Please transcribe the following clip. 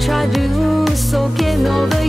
Try to soak in all the